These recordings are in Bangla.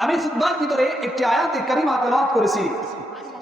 আমি খুতবার ভিতরে একটি আয়াতে কারিমা তেলাওয়াত করেছি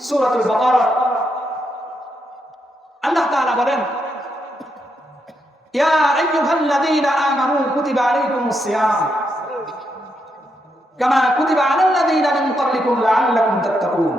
সূরাতুল বাকারা আল্লাহ তাআলা বলেন ইয়া আইয়ুহাল্লাযীনা আমানু কুতিবা আলাইকুমুস সিয়াম কামা কুতিবা আলাল্লাযীনা মিন ক্বাবলিকুম লাআল্লাকুম তাত্তাকুন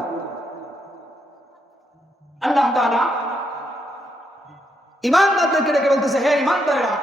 আল্লাহ তাআলা ইমানদারদেরকে ডেকে বলতেছে হে ইমানদারেরা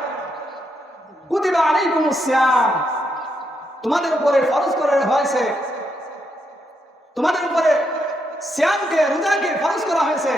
কুতিবা আলাইকুমুস সিয়াম তোমাদের উপরে ফরজ করা হয়েছে। তোমাদের উপরে শ্যামকে রোজাকে ফরজ করা হয়েছে।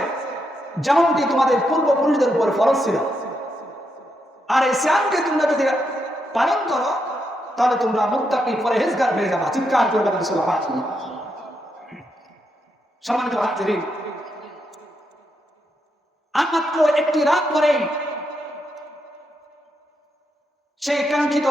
যেমনটি তোমাদের পূর্বপুরুষদের উপর ফরজ ছিল। আর এই শ্যামকে তোমরা যদি পালন করো, তাহলে তোমরা মুক্তাকি পরেহেজগার হয়ে যাবা। চিৎকার করবে সম্মানিত হাজিরিন, আর মাত্র একটি রাত পরেই সেই কাঙ্ক্ষিত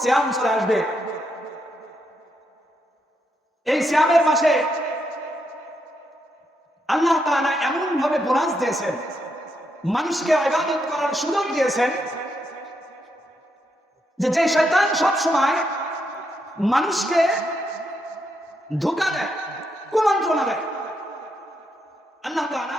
শ্যাম চলে আসবে। এই শ্যামের মাসে আল্লাহ তাআলা এমন ভাবে বোনাস দিয়েছেন, মানুষকে ইবাদত করার সুযোগ দিয়েছেন যে যে শয়তান সব সময় মানুষকে ধোকা দেয়, কুমন্ত্রণা দেয়। আল্লাহ তাআলা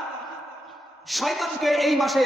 শয়তানকে এই মাসে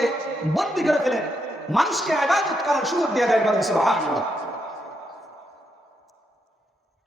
বন্দি করে ফেলেন, মানুষকে ইবাদত করার সুযোগ দিয়ে দেয় সুবহানাল্লাহ।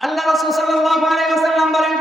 আল্লাহ রাসূল সাল্লাল্লাহু আলাইহি ওয়াসাল্লাম বলেন,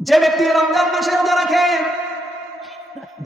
যে ব্যক্তি রমজান মাসে রোজা রাখে,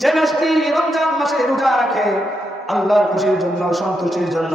যে ব্যক্তি রমজান মাসে রোজা রাখে, আল্লাহর খুশির জন্য, সন্তুষ্টির জন্য,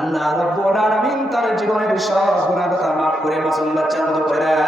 আল্লাহ রাব্বুল আলামিন তার জীবনের সব গুনাহ মাফ করে মাসুম বাচ্চার মতো করে দেয়।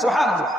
সুবহানাল্লাহ।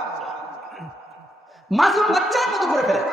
মাসুম মতো করে ফেলে।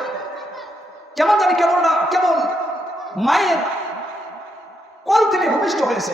কেমন জানি কেমন কেমন মায়ের কল থেকে ভূমিষ্ঠ হয়েছে।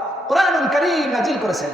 কোরআনুল কারীম নাজিল করেছেন।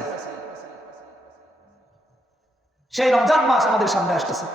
সেই রমজান মাস আমাদের সামনে আসতেছে।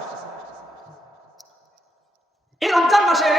এই রমজান মাসে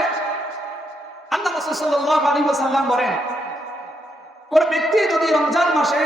আল্লাহ বলেন, কোন ব্যক্তি যদি রমজান মাসে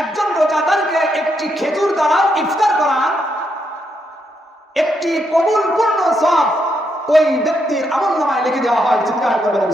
একজন রোজাদারকে একটি খেজুর দ্বারা ইফতার করান, একটি কবুল পূর্ণ সব ওই ব্যক্তির আমল নামায় লিখে দেওয়া হয়। চিৎকার করবেন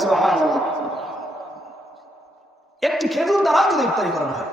একটি খেজুর দ্বারাও যদি ইফতারি করানো হয়।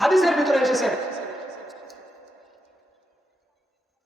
হাদিসের ভিতরে এসেছে,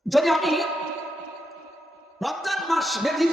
যদি আমি রমজান মাস ব্যতীত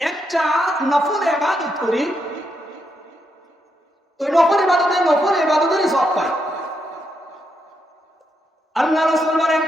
একটা নফল এবাদত করি, তো নফল এবাদতে নফল এবাদতেরই সব পাই। আল্লাহ রাসূল বলেন,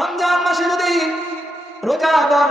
রমজান মাসে যদি রোজাদার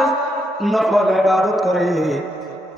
নফল ইবাদত করে।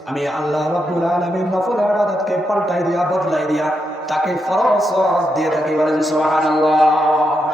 আমি আল্লাহ রাব্বুল আলামিন নফল ইবাদতকে পাল্টাই দিয়া, বদলাই দিয়া তাকে ফরজ সওয়াব দিয়ে থাকি বলেন সুবহানাল্লাহ।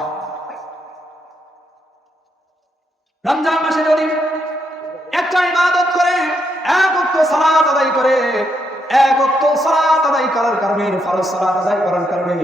রমজান মাসে যদি একটা ইবাদত করে, এক ওয়াক্ত সালাত আদায় করে, এক ওয়াক্ত সালাত আদায় করার কারণে, ফরজ সালাত আদায় করার কারণে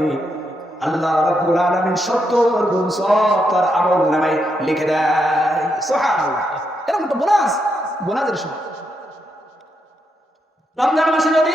আল্লাহ রাব্বুল আলামিন 70 গুণ সওয়াব তার আমল নামায় লিখে দেয় এরকম তো বোনাস, বোনাসের সময়। রমজান মাসে যদি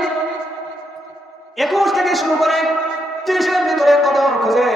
একুশ থেকে শুরু করে ত্রিশের ভিতরে কদর খোঁজে।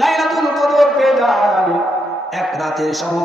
লাইলাতুল কদর পেয়ে যায় এক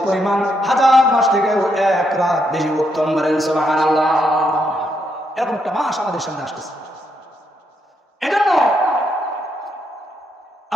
পরিমাণ হাজার মাস এক রাত বেশি উত্তম বলেন সুবহানাল্লাহ। এরকম একটা মাস আমাদের সামনে আসতেছে। এজন্য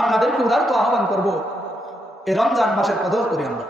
আপনাদেরকে আহ্বান করব, এই রমজান মাসের কদর করি আমরা।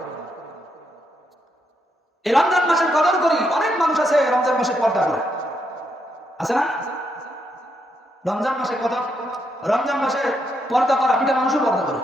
এই রমজান মাসের কদর করি অনেক মানুষ আছে রমজান মাসে পর্দা করে। আছে না? রমজান মাসে কদর, রমজান মাসে পর্দা করা, পিঠা মানুষও পর্দা করে।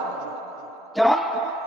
কেমন?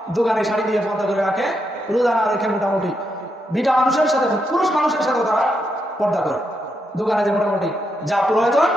দোকানে শাড়ি দিয়ে পর্দা করে রাখে, রোজা না রেখে মোটামুটি। বিটা মানুষের সাথে, পুরুষ মানুষের সাথে তারা পর্দা করে। দোকানে যে মোটামুটি যা প্রয়োজন,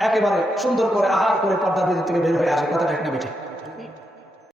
একেবারে সুন্দর করে, আহার করে পর্দা ভিতর থেকে বের হয়ে আসে কথা ঠিক না বেঠে